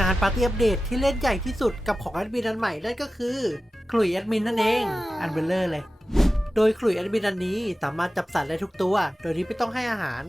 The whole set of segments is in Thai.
งานปาร์ตี้อัปเดตที่เล่นใหญ่ที่สุดกับของแอดมินอันใหม่นั่นก็คือขลุ่ยแอดมินนั่นเอง อันเบลเลอร์เลย โดยขลุ่ยแอดมินอันนี้สามารถจับสัตว์ได้ทุกตัว โดยที่ไม่ต้องให้อาหาร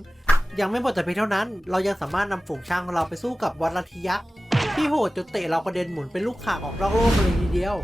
ยังไม่หมดแต่เพียงเท่านั้น เรายังสามารถนำฝูงช้างของเราไปสู้กับวัดลัทธิยักษ์ที่โหดจนเตะเรากระเด็นหมุนเป็นลูกข่างออกนอกโลกเลยทีเดียว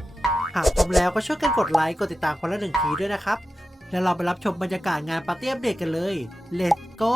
หากพร้อมแล้วก็ช่วยกันกดไลค์กดติดตามคนละหนึ่งทีด้วยนะครับ แล้วเราไปรับชมบรรยากาศงานปาร์ตี้อัปเดตกันเลย Let's go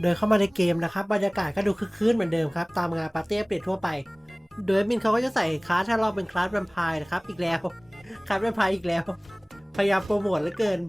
เดินเข้ามาในเกมนะครับบรรยากาศก็ดูคึกคืนเหมือนเดิมครับตามงานปาร์ตี้อัปเดตทั่วไป โดยมินเขาก็จะใส่คลาสถ้าเราเป็นคลาสแวมไพร์นะครับอีกแล้วคลาสแวมไพร์อีกแล้ว พยายามโปรโมทเหลือเกิน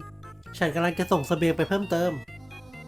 ฉันกำลังจะส่งเสบียงไปเพิ่มเติม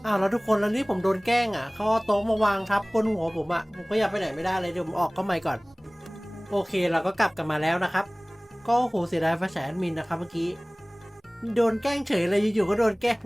อ้าวแล้วทุกคนแล้วนี่ผมโดนแกล้งอะเขาเอาโต๊ะมาวางทับบนหัวผมอะผมก็อยากไปไหนไม่ได้เลยเดี๋ยวผมออกเข้ามาก่อน โอเคเราก็กลับกันมาแล้วนะครับ ก็โหเสียดายไฟฉาแอดมินนะครับเมื่อกี้ โดนแกล้งเฉยเลยอยู่ๆก็โดนแกล้ง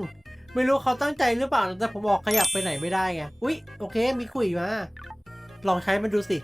ไม่รู้เขาตั้งใจหรือเปล่าแต่ผมบอกขยับไปไหนไม่ได้ไงอุ๊ยโอเคมีขุยมา ลองใช้มันดูสิ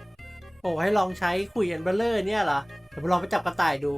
โอ้ให้ลองใช้ขุยอันเบลเลอร์เนี่ยเหรอเดี๋ยวลองไปจับกระต่ายดู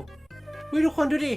อุ๊ยทุกคนดูดิ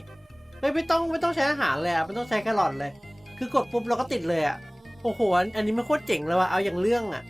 ไม่ไม่ต้องไม่ต้องใช้อาหารเลยอะไม่ต้องใช้แครอทเลย คือกดปุ๊บเราก็ติดเลยอะโอ้โหอันอันนี้มันโคตรเจ๋งเลยว่ะเอาอย่างเรื่องอะ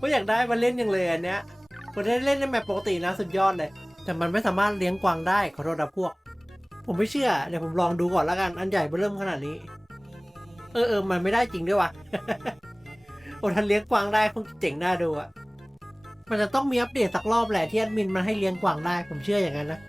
ก็อยากได้มาเล่นอย่างเลยอันเนี้ยผมได้เล่นในแมปปกตินะสุดยอดเลย แต่มันไม่สามารถเลี้ยงกวางได้ขอโทษนะพวก ผมไม่เชื่อ เดี๋ยวผมลองดูก่อนแล้วกัน อันใหญ่เริ่มขนาดนี้ เออเออมันไม่ได้จริงด้วยวะโอ้ทันเลี้ยงกวางได้คงเจ๋งน่าดูอะมันจะต้องมีอัปเดตสักรอบแหละที่แอดมินมันให้เลี้ยงกวางได้ ผมเชื่ออย่างนั้นนะ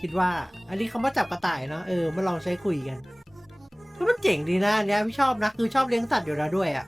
คิดว่า อันนี้เขามาจับกระต่ายเนาะ เออมาลองใช้คุยกันก็มันเจ๋งดีนะเนี้ยพี่ชอบนะคือชอบเลี้ยงสัตว์อยู่แล้วด้วยอะ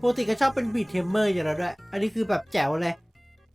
ปกติก็ชอบเป็นบีดเทมเมอร์อยู่แล้วด้วย อันนี้คือแบบแจ๋วเลย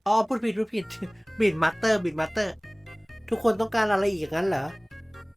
อ๋อพูดผิดพูดผิดบีดมาสเตอร์บีดมาสเตอร์ ทุกคนต้องการอะไรอีกงั้นเหรอ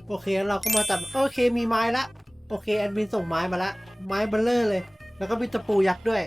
โอเคเราก็มาตัดโอเคมีไม้ละโอเคแอดมินส่งไม้มาละไม้เบลเลอร์เลย แล้วก็มีตะปูยักษ์ด้วย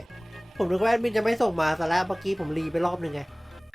ผมนึกว่าแอดมินจะไม่ส่งมาแต่แล้วเมื่อกี้ผมรีไปรอบหนึ่งไง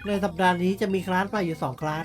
ในสัปดาห์นี้จะมีคลาสใหม่อยู่2คลาส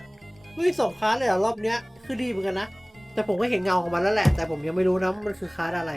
เฮ้ยสองคลาสเลยเหรอรอบเนี้ยคือดีเหมือนกันนะแต่ผมก็เห็นเงาของมันแล้วแหละ แต่ผมยังไม่รู้นะมันคือคลาสอะไร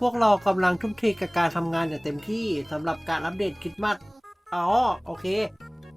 พวกเรากำลังทุ่มเทกับการทำงานอย่างเต็มที่สำหรับการอัปเดตคริดมัดอ๋อโอเค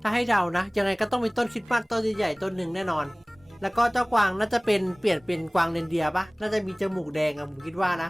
ถ้าให้เดานะยังไงก็ต้องมีต้นคริดมัดต้นใหญ่ๆต้นหนึ่งแน่นอน แล้วก็เจ้ากวางน่าจะเป็นเปลี่ยนเป็นกวางเรนเดียร์ปะน่าจะมีจมูกแดงอะผมคิดว่านะ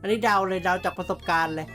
อันนี้เดาเลยเดาจากประสบการณ์เลย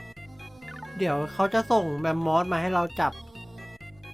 เดี๋ยวเขาจะส่งแมมมอสมาให้เราจับ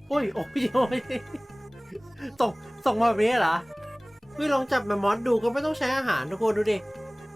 โอ้ยโอ้ยโอ้ยส่งส่งมาแบบนี้เหรอเฮ้ยลองจับแมมมอสดูก็ไม่ต้องใช้อาหารทุกคนดูดิ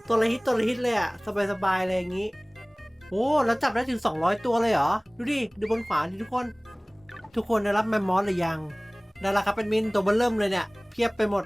ตัวละฮิตตัวละฮิตเลยอะสบายๆเลยอย่างนี้ โอ้แล้วจับได้ถึง 200 ตัวเลยเหรอ ดูดิ ดูบนขวาดิทุกคน ทุกคนได้รับแมมมอสหรือยังได้แล้วครับเป็นมินตัวเบนเริ่มเลยเนี่ย เพียบไปหมด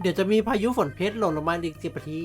เดี๋ยวจะมีพายุฝนเพชรหล่นลงมาอีกสิบนาที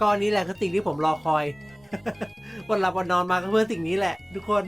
ก็อนนี้แหละคือสิ่งที่ผมรอคอย วันหลับวันนอนมาก็เพื่อสิ่งนี้แหละ ทุกคน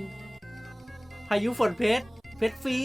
พายุฝนเพชร เพชรฟรี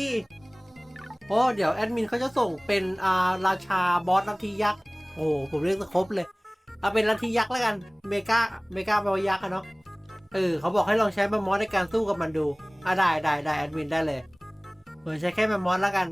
โอ้เดี๋ยวแอดมินเขาจะส่งเป็นอ่าราชาบอสลัทธิยักษ์ โอ้ผมเรียกสครบเลยเอาเป็นลัทธิยักษ์แล้วกัน เมกาเมกาแปลว่ายักษ์อะเนาะ เออเขาบอกให้ลองใช้แมมมอสในการสู้กับมันดูอะได้ได้ได้แอดมินได้เลยเออใช้แค่แมมมอสแล้วกัน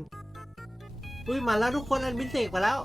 อุ้ยมาแล้วทุกคนแอดมินเสกมาแล้ว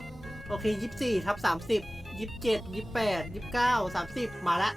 โอเคยี่สี่ทับสามสิบยี่เจ็ดยี่แปดยี่เก้าสามสิบมาละ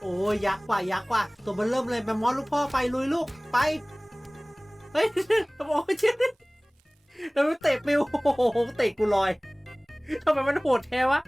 โอ้ยยักษ์กว่ายักษ์กว่า ตัวมันเริ่มเลยแมมมอสลูกพ่อไปลุยลูกไป เฮ้ยโอ้ยเช็ดแล้วมันเตะปิวโอ้โหเตะกูลอยทำไมมันโหดแท้วะ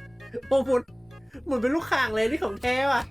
โอ้โหหมุนหมุนเป็นลูกข่างเลยนี่ของแท้ว่ะ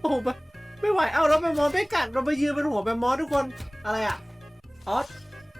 โอ้ไม่ไม่ไหว เอ้าแล้วแมมมอสไม่กัด เราไปยืนเป็นหัวแมมมอสทุกคน อะไรอะ อ๋อ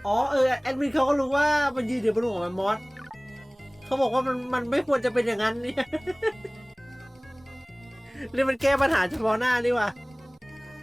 อ๋อ เออ แอดมินเขาก็รู้ว่ามันยืนอยู่บนหัวแมมมอส เขาบอกว่ามันมันไม่ควรจะเป็นอย่างนั้นเนี่ยนี่มันแก้ปัญหาเฉพาะหน้านี่ว่ะ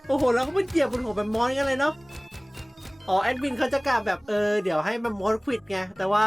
โอ้โหแล้วก็มันเหยียบบนหัวแมมมอสกันเลยเนาะอ๋อแอดมินเขาจะกล่าวแบบเออเดี๋ยวให้แมมมอสควิดไงแต่ว่า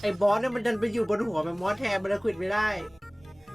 ไอ้บอสเนี่ยมันดันไปอยู่บนหัวแมมมอสแทนมันเลยควิดไม่ได้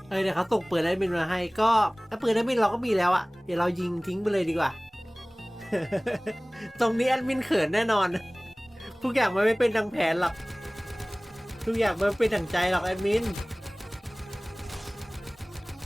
เออเดี๋ยวเขาส่งปืนแอดมินมาให้ก็ถ้าปืนแอดมินเราก็มีแล้วอะเดี๋ยวเรายิงทิ้งไปเลยดีกว่า ตรงนี้แอดมินเขินแน่นอนทุกอย่างมันไม่เป็นดังแผนหรอก ทุกอย่างมันเป็นดังใจหรอกแอดมิน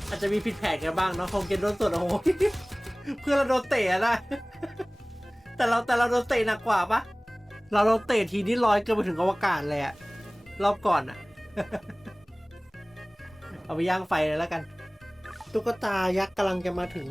อาจจะมีผิดแผนกันบ้างเนาะคงเกนโดนสดโอ้โหเพื่อเราโดนเตะนะ แต่เราแต่เราโดนเตะหนักกว่าปะเราโดนเตะทีนี้ลอยเกินไปถึงอวกาศเลยอะรอบก่อนอะเอาไปย่างไฟเลยแล้วกัน ตุ๊กตายักษ์กำลังจะมาถึง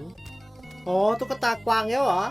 อ๋อตุ๊กตากวางแล้วเหรอ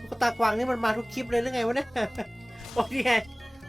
ตุ๊กตากวางนี่มันมาทุกคลิปเลยหรือไงวะเนี่ยโอ้ยไง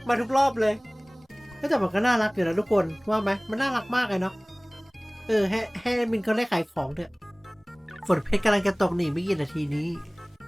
มาทุกรอบเลย แต่มันก็น่ารักอยู่นะทุกคนว่าไหมมันน่ารักมากเลยเนาะเออให้ให้มินเขาได้ขายของเถอะฝนเพชรกำลังจะตกหนีไม่กี่นาทีนี้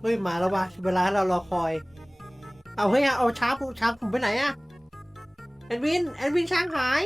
เฮ้ยมาแล้ววะเวลาเรารอคอย เอาเฮ้ยเอาช้างผมช้างผมไปไหนอะแอนวินแอนวินช้างหาย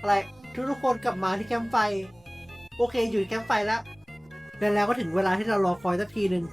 อะไรทุกทุกคนกลับมาที่แคมป์ไฟ โอเคอยู่ที่แคมป์ไฟแล้วแล้วแล้วก็ถึงเวลาที่เรารอคอยสักทีหนึ่ง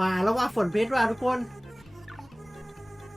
มาแล้วว่าฝนเพชรว่าทุกคน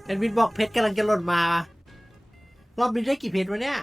แอนวินบอกเพชรกำลังจะหล่นมา รอบนี้ได้กี่เพชรวะเนี่ย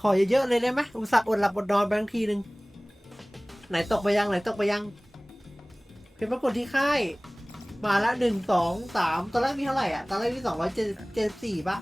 ขอเยอะๆเลยได้ไหมอุตส่าห์อดหลับอดนอนไปทั้งทีหนึ่งไหนตกไปยังไหนตกไปยัง เพชรปรากฏที่ค่าย มาละหนึ่งสองสามตอนแรกมีเท่าไหร่อะ ตอนแรกมีสองร้อยเจ็ดเจ็ดสี่ปะ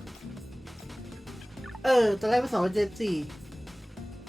เออ ตอนแรกมีสองร้อยเจ็ดสี่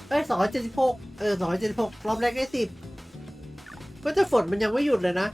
เอ้ยสองร้อยเจ็ดสิบหกเออสองร้อยเจ็ดสิบหกรอบแรกได้สิบก็จะฝนมันยังไม่หยุดเลยนะ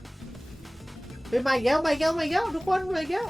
ไปมาอีกแล้วมาอีกแล้วมาอีกแล้วทุกคนมาอีกแล้ว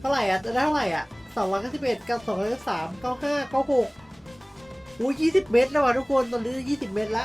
เท่าไหร่อะจะได้เท่าไหร่อะสองร้อยเก้าสิบเอ็ดกับสองร้อยสามเก้าห้าเก้าหกอู้ยี่สิบเมตรแล้วว่ะทุกคนตอนนี้ยี่สิบเมตรละ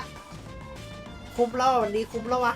คุ้มแล้ววันนี้คุ้มแล้ววะ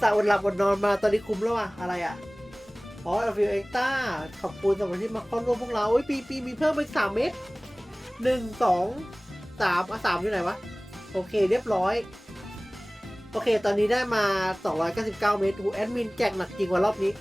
สาห์อดหลับอดนอนมาตอนนี้คุ้มแล้วว่ะอะไรอะอ๋อเอฟิวเอ็กต้าขอบคุณสำหรับที่มาเข้าร่วมพวกเราโอ้ยปีปีมีเพิ่มไปสามเมตรหนึ่งสองสามอะสามอยู่ไหนวะ โอเคเรียบร้อย โอเค ตอนนี้ได้มา 299 เมตรหูแอดมินแจกหนักจริงกว่ารอบนี้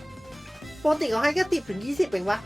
ปกติเขาให้แค่ติดถึง20เองวะ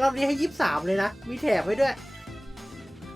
รอบนี้ให้23เลยนะ มีแถมไว้ด้วย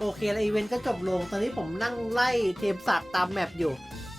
โอเค แล้วอีเวนต์ก็จบลง ตอนนี้ผมนั่งไล่เทมสัตว์ตามแมปอยู่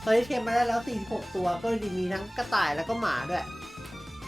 ตอนนี้เทมมาได้แล้ว 46 ตัว ก็เลยมีทั้งกระต่ายแล้วก็หมาด้วย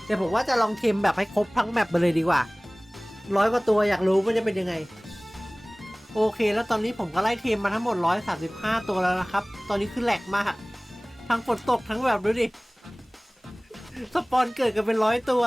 เดี๋ยวผมว่าจะลองเทมแบบให้ครบทั้งแมปไปเลยดีกว่า ร้อยกว่าตัวอยากรู้ว่าจะเป็นยังไง โอเค แล้วตอนนี้ผมก็ไล่เทมมาทั้งหมด 135 ตัวแล้วนะครับ ตอนนี้คือแหลกมาก ทั้งฝนตกทั้งแบบดูดิ สปอนเกิดกันเป็นร้อยตัว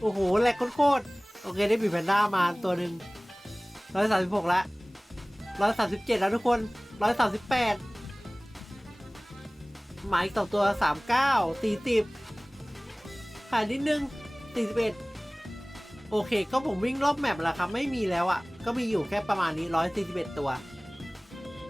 โอ้โหแหลกโคตรโอเคได้บีแพนด้ามาตัวหนึ่ง136แล้ว137แล้วทุกคน138หมายอีกสองตัว39 40ผ่านนิดนึง41โอเค ก็ผมวิ่งรอบแมปแล้วครับ ไม่มีแล้วอะ่ะ ก็มีอยู่แค่ประมาณนี้141ตัว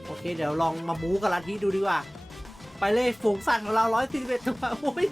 โอเค เดี๋ยวลองมาบู๊กับลัทธิดูดีกว่า ไปเลยฝูงสัตว์ของเรา141ตัวโอ้ย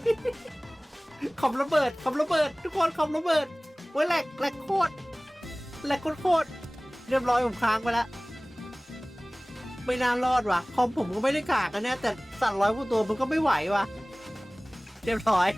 คอมระเบิดคอมระเบิด ทุกคนคอมระเบิดโอ้ยแหลกแหลกโคตรแหลกโคตรเรียบร้อยผมค้างไปแล้วไม่น่ารอดว่ะคอมผมก็ไม่ได้กากกันแน่แต่สัตว์ร้อยกว่าตัวมันก็ไม่ไหวว่ะเรียบร้อย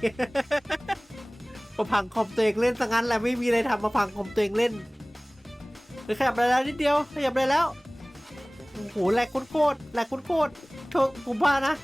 มาพังคอมตัวเองเล่นซะงั้นแหละไม่มีอะไรทำมาพังคอมตัวเองเล่นเดี๋ยวขยับได้แล้วนิดเดียวขยับได้แล้วโอ้โหแหลกโคตรแหลกโคตรโทรผมว่านะ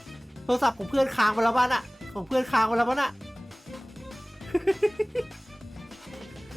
โทรศัพท์ของเพื่อนค้างไปแล้วบ้านอะของเพื่อนค้างไปแล้วบ้านอะ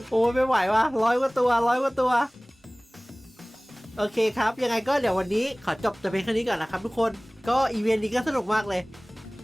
โอ้ยไม่ไหวว่ะร้อยกว่าตัวร้อยกว่าตัว โอเคครับ ยังไงก็เดี๋ยววันนี้ขอจบจะเป็นแค่นี้ก่อนนะครับทุกคนก็อีเวนต์นี้ก็สนุกมากเลย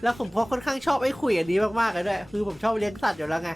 แล้วผมก็ค่อนข้างชอบไอ้ขุยอันนี้มากๆเลยด้วยคือผมชอบเลี้ยงสัตว์อยู่แล้วไง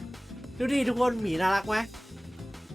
ดูดิทุกคนหมีน่ารักไหม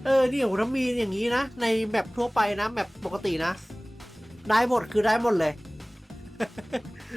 เออนี่โอ้โหถ้ามีอย่างนี้นะ ในแบบทั่วไปนะแบบปกตินะ ได้หมดคือได้หมดเลย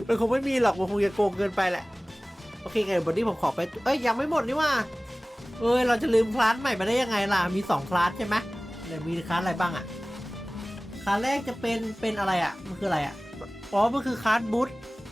มันคงไม่มีหรอกมันคงจะโกงเกินไปแหละ โอเคไงวันนี้ผมขอไป เอ้ยยังไม่หมดนี่ว่า เอ้ยเราจะลืมคลาสใหม่มาได้ยังไงล่ะ มีสองคลาสใช่ไหมเดี๋ยวมีคลาสอะไรบ้างอะ คลาสแรกจะเป็นเป็นอะไรอะ มันคืออะไรอะ อ๋อ มันคือคลาสบูท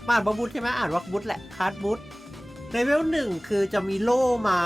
มาอ่านว่าบูทใช่ไหมอ่านว่าบูทแหละคลาร์ดบูทเลเวลหนึ่งคือจะมีโล่มา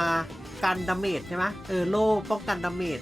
กันดาเมจใช่ไหมเออโล่ป้องกันดาเมจ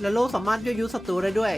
แล้วโล่สามารถยั่วยุศัตรูได้ด้วย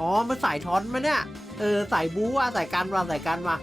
อ๋อ มันสายทอนไหมเนี่ย เออสายบูว่าสายการวางสายการมา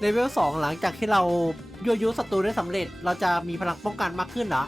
เลเวลสองหลังจากที่เรายั่วยุศัตรูได้สำเร็จ เราจะมีพลังป้องกันมากขึ้นเหรอ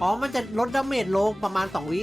อ๋อ มันจะลดดาเมจลงประมาณ 2 วิ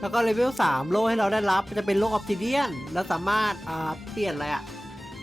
แล้วก็เลเวล3โล่ให้เราได้รับจะเป็นโล่ออ s ซิเดียน แล้วสามารถอ่าเปลี่ยนอะไรอะ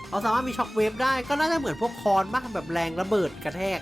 เราสามารถมีช็อคเวฟได้ก็น่าจะเหมือนพวกคอนมากแบบแรงระเบิดกระแทก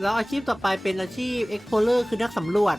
แล้วอาชีพต่อไปเป็นอาชีพ Explorer คือนักสำรวจ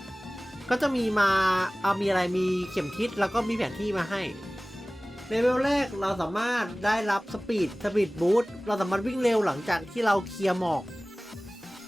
ก็จะมีมาเอามีอะไรมีเข็มทิศแล้วก็มีแผนที่มาให้เลเวลแรกเราสามารถได้รับสปีดสปีดบูทเราสามารถวิ่งเร็วหลังจากที่เราเคลียร์หมอก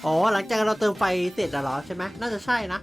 อ๋อหลังจากเราเติมไฟเสร็จแล้วเหรอใช่ไหมน่าจะใช่นะ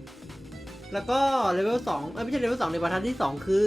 แล้วก็เลเวลสองเอ้ยไม่ใช่เลเวลสองในบรรทัดที่สองคือ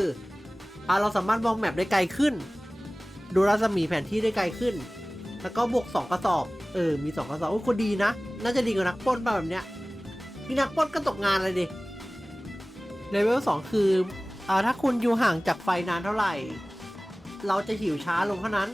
อ่าเราสามารถมองแมปได้ไกลขึ้น ดูรัศมีแผนที่ได้ไกลขึ้น แล้วก็บวกสองกระสอบ เออ มีสองกระสอบโอ้คนดีนะ น่าจะดีกว่านักปล้นป่ะแบบเนี้ยมีนักปล้นก็ตกงานเลยดิเลเวลสองคืออ่าถ้าคุณอยู่ห่างจากไฟนานเท่าไหร่ เราจะหิวช้าลงเท่านั้น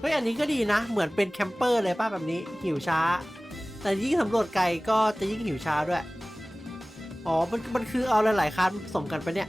เฮ้ยอันนี้ก็ดีนะ เหมือนเป็นแคมเปอร์เลยป่ะแบบนี้หิวช้า แต่ยิ่งสำรวจไกลก็จะยิ่งหิวช้าด้วย อ๋อ มันมันคือเอาหลายๆคันผสมกันไปเนี่ย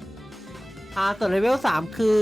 อ่าส่วนเลเวลสามคือ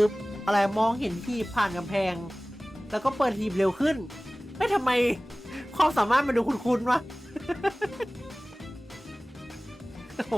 อะไรมองเห็นที่ผ่านกำแพง แล้วก็เปิดทีมเร็วขึ้นเฮ้ยทำไมความสามารถมันดูคุ้นๆวะโอ้โห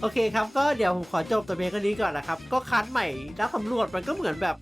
โอเคครับก็เดี๋ยวผมขอจบตัวเพียงนี้ก่อนนะครับ ก็คัสใหม่นักสำรวจมันก็เหมือนแบบ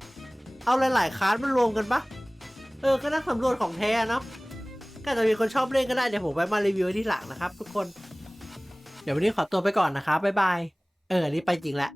เอาหลายๆคัสมันรวมกันปะเออก็นักสำรวจของแท้เนาะก็จะมีคนชอบเล่นก็ได้เดี๋ยวผมไปมารีวิวที่หลังนะครับ ทุกคน เดี๋ยววันนี้ขอตัวไปก่อนนะครับบ๊ายบาย เอออันนี้ไปจริงแหละ